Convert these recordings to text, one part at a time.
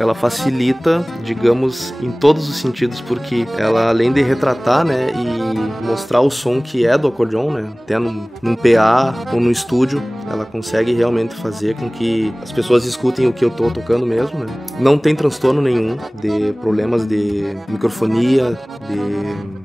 ela facilita, digamos, em todos os sentidos, porque ela, além de retratar, né, e mostrar o som que é do acordeon, né, até num, num PA ou no estúdio, ela consegue realmente fazer com que as pessoas escutem o que eu tô tocando mesmo, né. Não tem transtorno nenhum de problemas de microfonia, de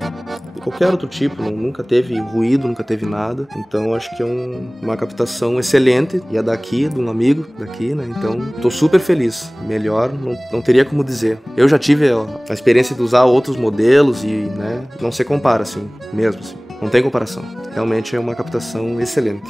qualquer outro tipo, nunca teve ruído, nunca teve nada. Então acho que é um, uma captação excelente e é daqui, de um amigo daqui, né? Então tô super feliz. Melhor não, não teria como dizer. Eu já tive ó, a experiência de usar outros modelos e, né, não se compara assim, mesmo assim. Não tem comparação. Realmente é uma captação excelente.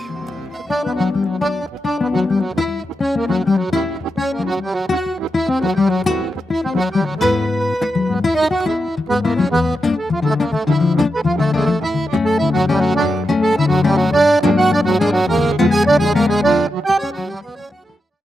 Música